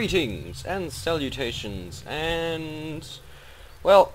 Greetings and salutations and... Well,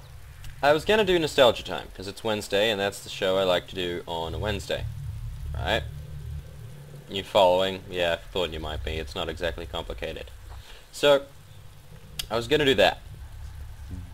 I was going to do Nostalgia Time because it's Wednesday and that's the show I like to do on a Wednesday. Right? You following? Yeah, I thought you might be. It's not exactly complicated. So, I was going to do that.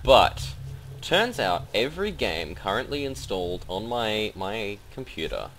But, turns out every game currently installed on my, my computer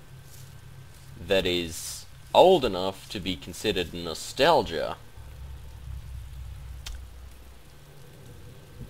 that is old enough to be considered nostalgia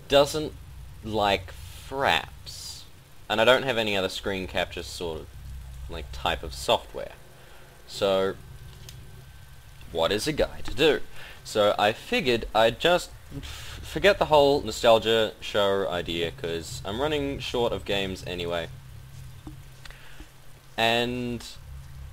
doesn't like fraps. And I don't have any other screen capture sort of like type of software. So what is a guy to do? So I figured I'd just forget the whole nostalgia show idea because I'm running short of games anyway. And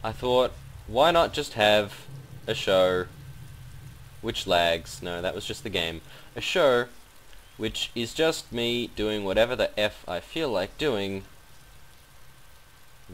I thought, why not just have a show which lags, no, that was just the game, a show which is just me doing whatever the F I feel like doing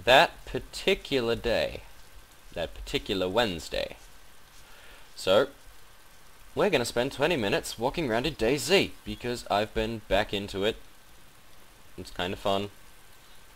that particular day, that particular Wednesday. So, we're going to spend 20 minutes walking around in DayZ, because I've been back into it. It's kind of fun.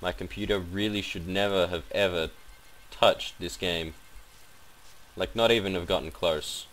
My computer really should never have ever touched this game. Like, not even have gotten close.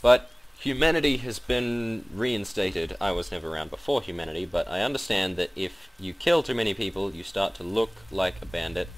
But, humanity has been reinstated. I was never around before humanity, but I understand that if you kill too many people, you start to look like a bandit,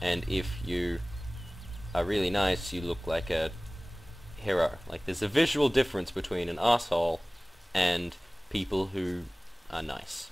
and if you are really nice, you look like a hero. Like, there's a visual difference between an asshole and people who are nice.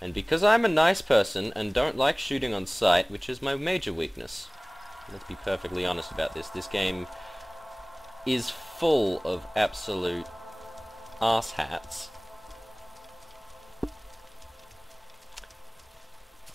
And because I'm a nice person and don't like shooting on sight, which is my major weakness, let's be perfectly honest about this, this game is full of absolute asshats.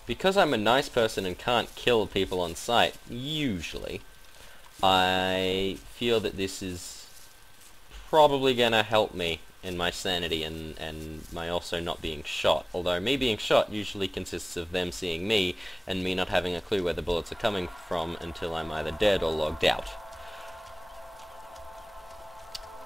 Because I'm a nice person and can't kill people on sight, usually, I feel that this is probably gonna help me in my sanity and, and my also not being shot. Although me being shot usually consists of them seeing me and me not having a clue where the bullets are coming from until I'm either dead or logged out.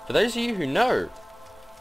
For those of you who know,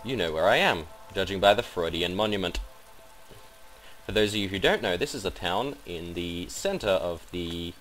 you know where I am, judging by the Freudian monument. For those of you who don't know, this is a town in the center of the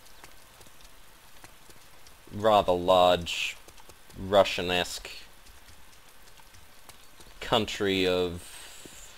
rather large Russian-esque country of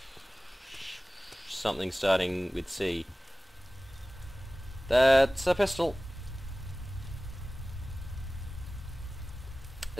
something starting with C. That's a pistol.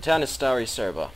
Town is Stary Sobor.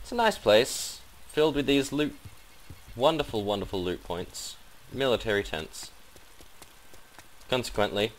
It's a nice place, filled with these loot, wonderful, wonderful loot points, military tents. Consequently,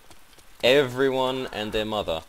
everyone and their mother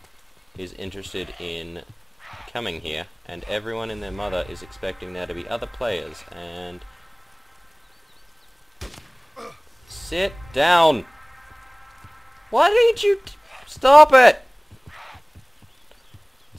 is interested in coming here, and everyone and their mother is expecting there to be other players, and... Sit down! Why did you... Stop it!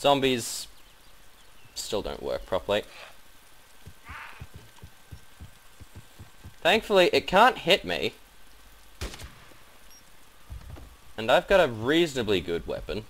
Zombies still don't work properly. Thankfully, it can't hit me. And I've got a reasonably good weapon.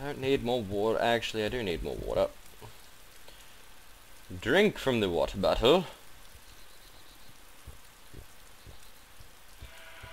I don't need more water. Actually, I do need more water. Drink from the water bottle.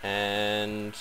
And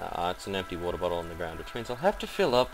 uh, it's an empty water bottle on the ground, which means I'll have to fill up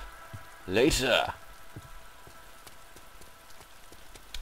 later.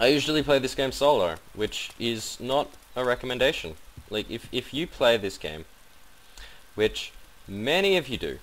I usually play this game solo, which is not a recommendation. Like, if, if you play this game, which many of you do,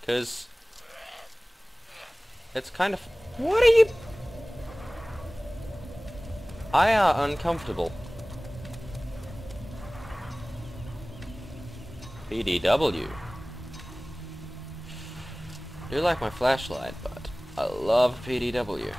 because it's kind of... What are you... I are uncomfortable. PDW. Do like my flashlight, but I love PDW.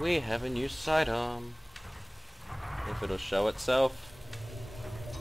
We have a new sidearm. If it'll show itself.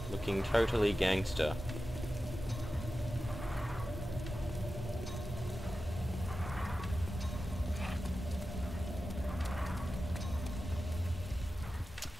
Looking totally gangster.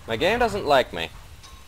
My game doesn't like me.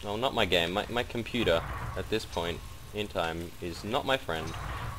Well, not my game, my, my computer, at this point, in time is not my friend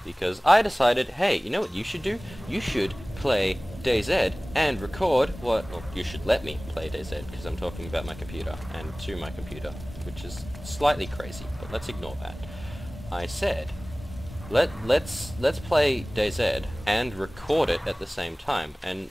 because I decided, hey, you know what you should do? You should play DayZ and record what, well, you should let me play DayZ because I'm talking about my computer and to my computer, which is slightly crazy, but let's ignore that. I said, let, let's, let's play DayZ and record it at the same time, and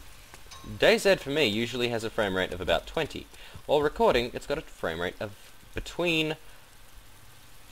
DayZ for me usually has a frame rate of about 20, while recording it's got a frame rate of between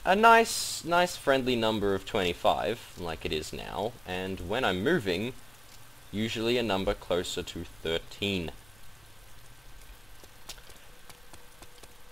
a nice, nice friendly number of 25, like it is now, and when I'm moving, usually a number closer to 13.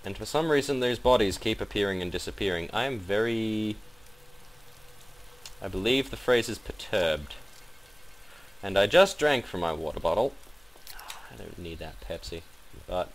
And for some reason those bodies keep appearing and disappearing. I am very... I believe the phrase is perturbed. And I just drank from my water bottle. I don't need that Pepsi, but...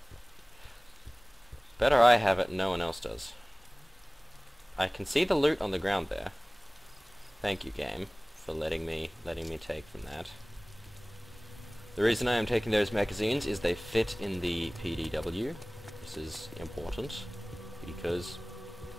Better I have it no one else does. I can see the loot on the ground there. Thank you, game, for letting me letting me take from that. The reason I am taking those magazines is they fit in the PDW. This is important because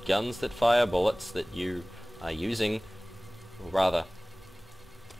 guns that fire bullets that you are using, or rather,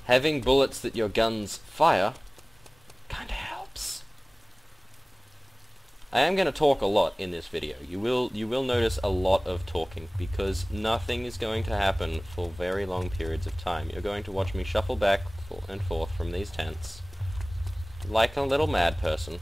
having bullets that your guns fire, I am going to talk a lot in this video. You will you will notice a lot of talking because nothing is going to happen for very long periods of time. You're going to watch me shuffle back and forth from these tents like a little mad person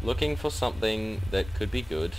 looking for something that could be good.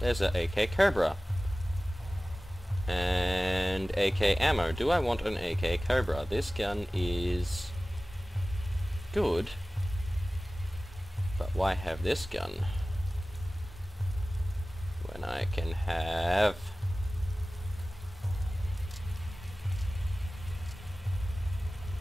There's a AK Kobra and AK ammo. Do I want an AK Kobra? This gun is good but why have this gun? When I can have...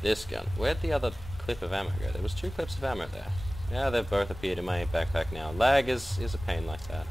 This gun. Where'd the other clip of ammo go? There was two clips of ammo there. Yeah, they've both appeared in my backpack now. Lag is, is a pain like that.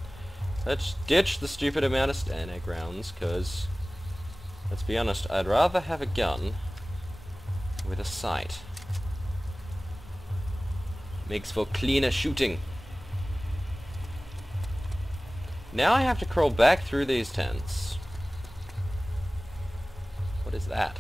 Let's ditch the stupid amount of STANAG rounds, because, let's be honest, I'd rather have a gun with a sight. Makes for cleaner shooting. Now I have to crawl back through these tents. What is that?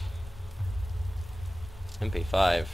MP5.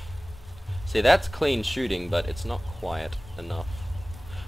See, that's clean shooting, but it's not quiet enough.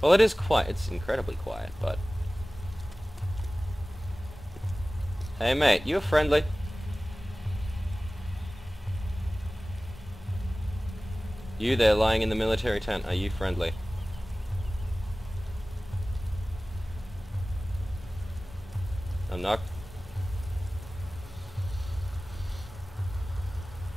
Well, it is quiet. It's incredibly quiet, but... Hey, mate, you're friendly? You there lying in the military tent, are you friendly? I'm not...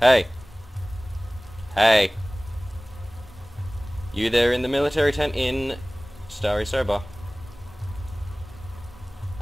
Hey! Hey! You there in the military tent in Stary Sobor?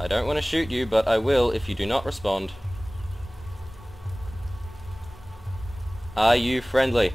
I don't want to shoot you, but I will if you do not respond. Are you friendly?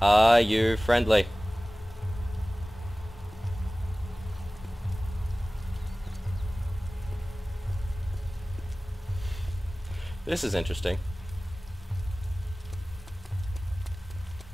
Are you friendly? This is interesting.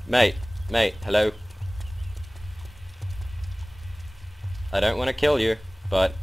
Mate, mate, hello. I don't want to kill you, but...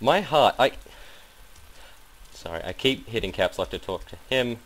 My heart, I... Sorry, I keep hitting caps lock to talk to him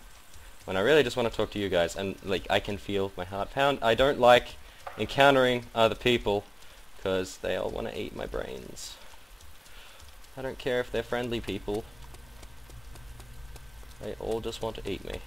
when I really just want to talk to you guys, and like I can feel my heart pound. I don't like encountering other people because they all want to eat my brains. I don't care if they're friendly people. They all just want to eat me.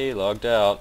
Logged out.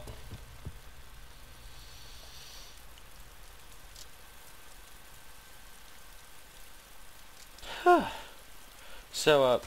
so, uh...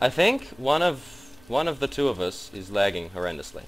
I think one of one of the two of us is lagging horrendously.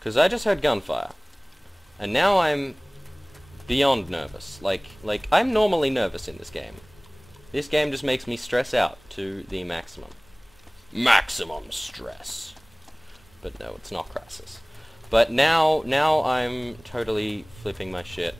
Because I just heard gunfire. And now I'm beyond nervous. Like, like, I'm normally nervous in this game. This game just makes me stress out to the maximum. Maximum stress. But no, it's not Crysis. But now, now I'm totally flipping my shit.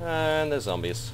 And there's zombies.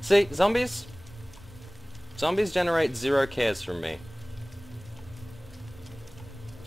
See, zombies... Zombies generate zero cares from me.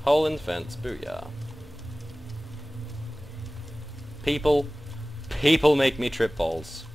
Hole in the fence, booyah. People, people make me trip balls.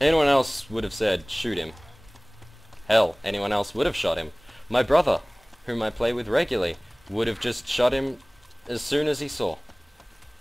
Anyone else would have said, shoot him. Hell, anyone else would have shot him. My brother, whom I play with regularly, would have just shot him as soon as he saw.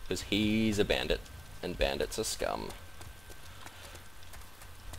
Because he's a bandit, and bandits are scum.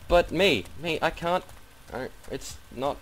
But me, me, I can't, I, it's not,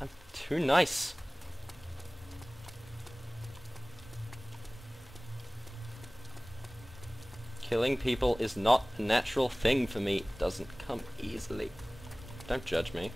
I'm too nice. Killing people is not a natural thing for me. It doesn't come easily. Don't judge me.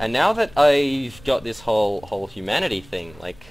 And now that I've got this whole whole humanity thing, like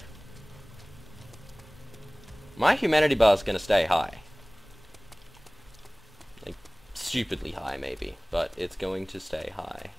my humanity bar is going to stay high. Like stupidly high maybe, but it's going to stay high.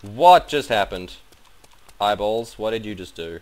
What just happened? Eyeballs, what did you just do?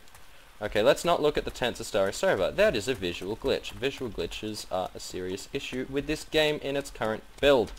Okay, let's not look at the Tensor Story server. That is a visual glitch. Visual glitches are a serious issue with this game in its current build.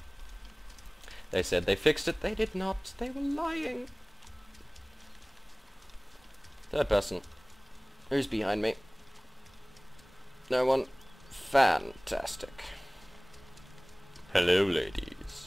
They said they fixed it. They did not. They were lying. Third person. Who's behind me? No one? Fantastic. Hello, ladies.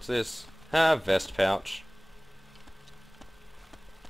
What's this? Ah, vest pouch.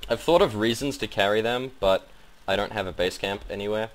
I've thought of reasons to carry them, but I don't have a base camp anywhere.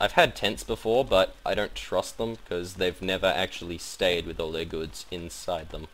I've had tents before, but I don't trust them because they've never actually stayed with all their goods inside them.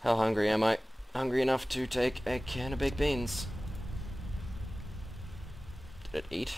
How hungry am I? Hungry enough to take a can of baked beans. Did it eat?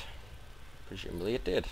Presumably it did.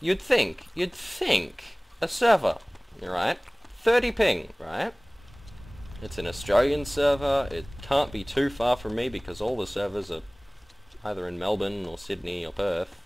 You'd think, you'd think, a server right? 30 ping, right? It's an Australian server. It can't be too far from me because all the servers are either in Melbourne or Sydney or Perth.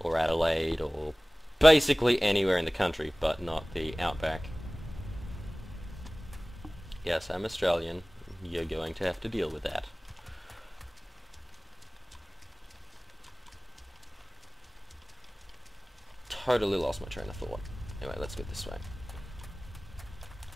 Or Adelaide or basically anywhere in the country but not the outback. Yes, I'm Australian. You're going to have to deal with that. Totally lost my train of thought. Anyway, let's go this way.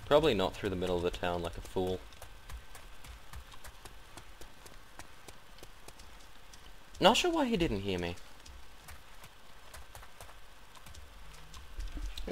Probably not through the middle of the town like a fool. Not sure why he didn't hear me.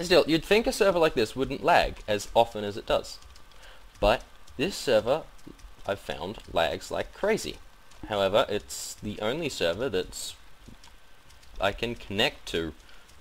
Still, you'd think a server like this wouldn't lag as often as it does. But this server, I've found, lags like crazy. However, it's the only server that's I can connect to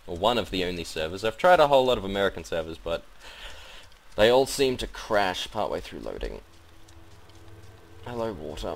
or one of the only servers. I've tried a whole lot of American servers, but they all seem to crash partway through loading. Hello, water.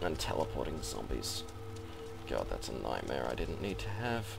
And teleporting zombies. God, that's a nightmare I didn't need to have.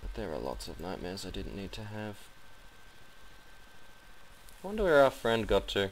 But there are lots of nightmares I didn't need to have. I wonder where our friend got to.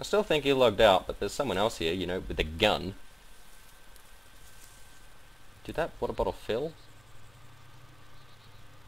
I still think he logged out, but there's someone else here, you know, with a gun. Did that water bottle fill?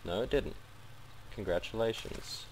No, it didn't. Congratulations.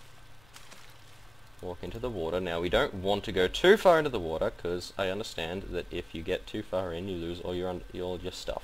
Walk into the water. Now, we don't want to go too far into the water, because I understand that if you get too far in, you lose all your, all your stuff.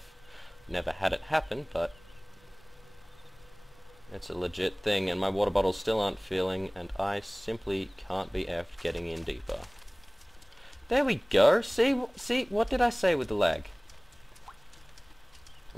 Never had it happen, but it's a legit thing, and my water bottles still aren't filling, and I simply can't be effed getting in deeper. There we go. See, see, what did I say with the lag?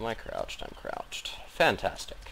Am I crouched? I'm crouched. Fantastic.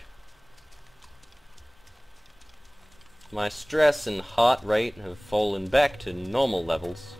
my stress and heart rate have fallen back to normal levels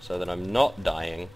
so that I'm not dying.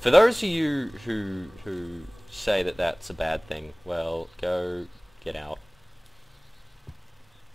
For those of you who who say that that's a bad thing, well, go get out.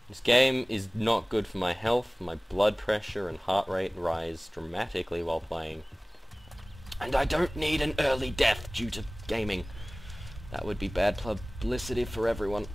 This game is not good for my health. My blood pressure and heart rate rise dramatically while playing. And I don't need an early death due to gaming. That would be bad publicity for everyone.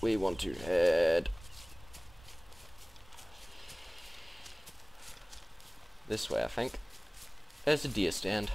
We want to head this way, I think. There's a deer stand.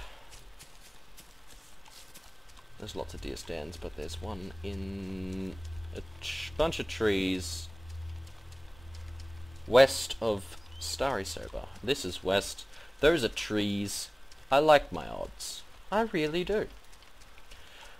There's lots of deer stands, but there's one in a bunch of trees west of Stary Sobor. This is west. Those are trees. I like my odds. I really do.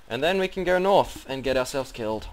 And then we can go north and get ourselves killed.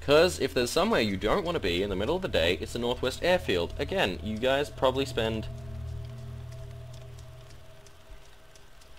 Because if there's somewhere you don't want to be in the middle of the day, it's the Northwest Airfield. Again, you guys probably spend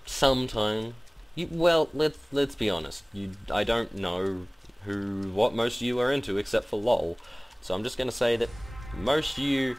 some time. You, well, let's let's be honest. You, I don't know who what most of you are into except for LOL. So I'm just going to say that most of you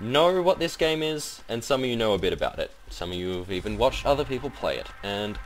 know what this game is, and some of you know a bit about it. Some of you have even watched other people play it, and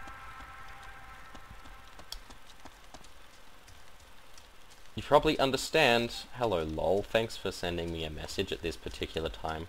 you probably understand, hello lol, thanks for sending me a message at this particular time.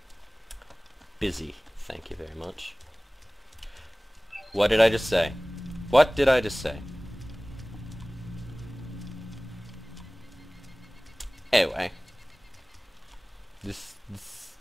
Busy, thank you very much. What did I just say? What did I just say? Anyway. This, this,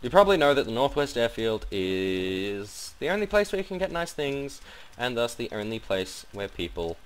You probably know that the Northwest Airfield is the only place where you can get nice things, and thus the only place where people...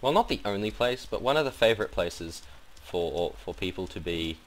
Well, not the only place, but one of the favorite places for for people to be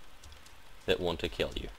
that want to kill you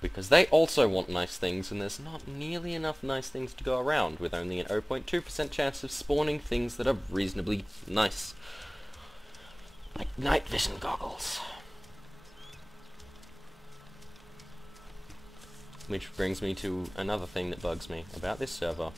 because they also want nice things and there's not nearly enough nice things to go around with only an 0.2% chance of spawning things that are reasonably nice. Like night vision goggles. Which brings me to another thing that bugs me about this server.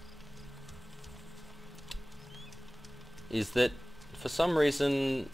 Is that for some reason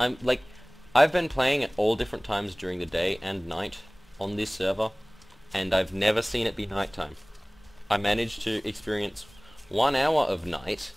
I'm like I've been playing at all different times during the day and night on this server, and I've never seen it be nighttime. I managed to experience one hour of night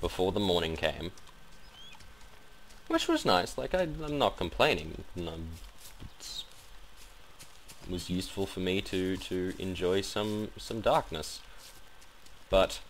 before the morning came, which was nice. Like I, am not complaining. Um, it was useful for me to to enjoy some some darkness, but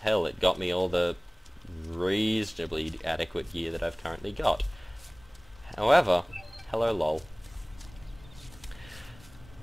hell, it got me all the reasonably adequate gear that I've currently got. However, hello lol.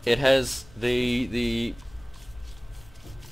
It has the the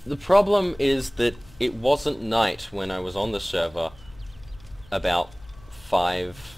the problem is that it wasn't night when I was on the server about five,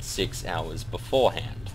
six hours beforehand.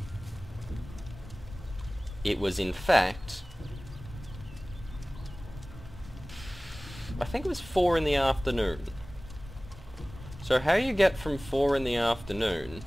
It was in fact, I think it was four in the afternoon. So how you get from four in the afternoon,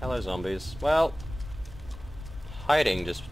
hello zombies, well, hiding just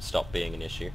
stopped being an issue.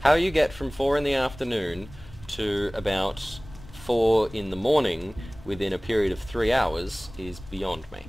How you get from 4 in the afternoon to about 4 in the morning within a period of 3 hours is beyond me.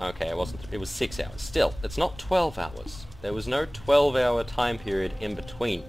Okay, it wasn't. It was 6 hours. Still, it's not 12 hours. There was no 12 hour time period in between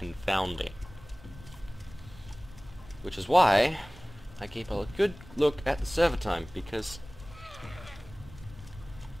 confounding. Which is why I keep a good look at the server time, because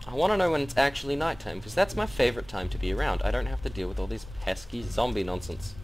I want to know when it's actually nighttime, because that's my favorite time to be around. I don't have to deal with all these pesky zombie nonsense.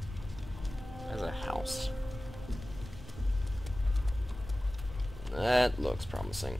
There's a house. That looks promising.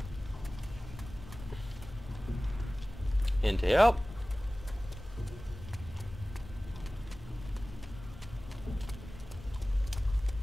Into help.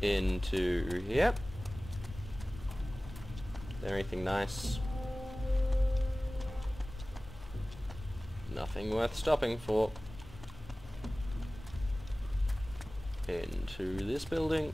into, here. There anything nice? Nothing worth stopping for. Into this building.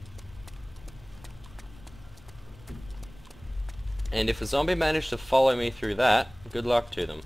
And if a zombie managed to follow me through that, good luck to them.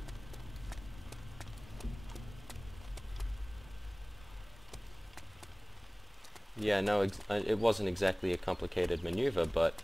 Yeah, no, uh, it wasn't exactly a complicated maneuver, but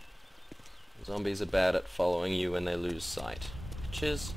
zombies are bad at following you when they lose sight. Which is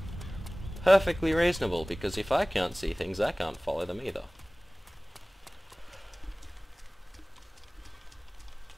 perfectly reasonable, because if I can't see things, I can't follow them either.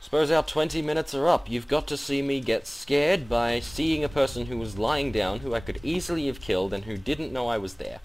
Suppose our 20 minutes are up. You've got to see me get scared by seeing a person who was lying down, who I could easily have killed, and who didn't know I was there.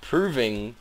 Proving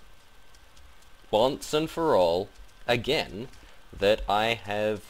once and for all, again, that I have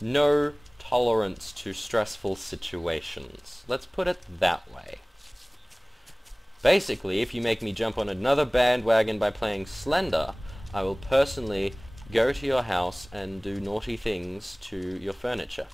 no tolerance to stressful situations. Let's put it that way. Basically, if you make me jump on another bandwagon by playing Slender, I will personally go to your house and do naughty things to your furniture.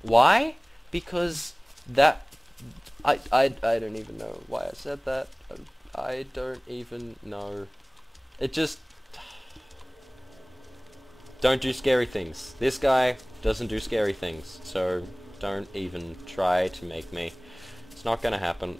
Why? Because that I, I, I don't even know why I said that. Um, I don't even know. It just... Don't do scary things. This guy doesn't do scary things, so don't even try to make me. It's not gonna happen.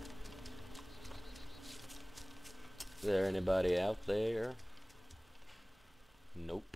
Is there anybody out there? Nope.